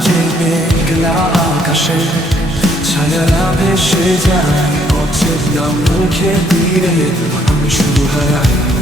মাঝে মেঘলা আকাশে ছায়ারা ভেসে যায় পথের নাম মুখে দিয়ে আমি শুরু হারাই।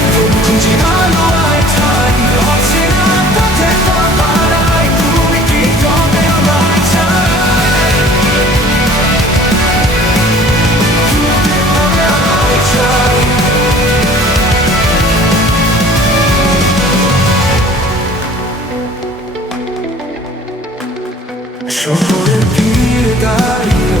শহরের ভিড় দাঁড়িয়ে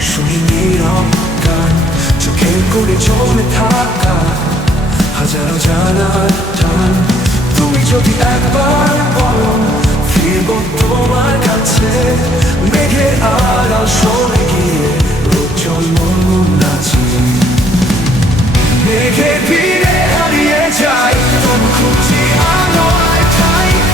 শুনি নীরব গান চোখের করে জমে থাকা হাজারো জানার টান তুমি যদি একবার বলো, ফিরব তোমার কাছে। মেঘের আড়াল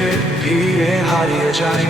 মেঘের ভিড়ে হারিয়ে যাই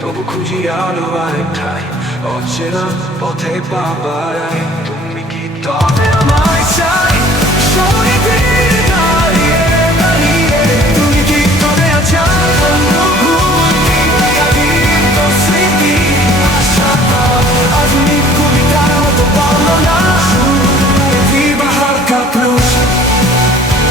তবু খুঁজি আলো আরেকটাই অচেনা পথে বাবার